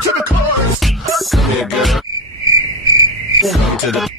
to the chorus. Come here, girl. Come to the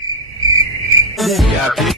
VIP.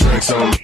Drinks on me.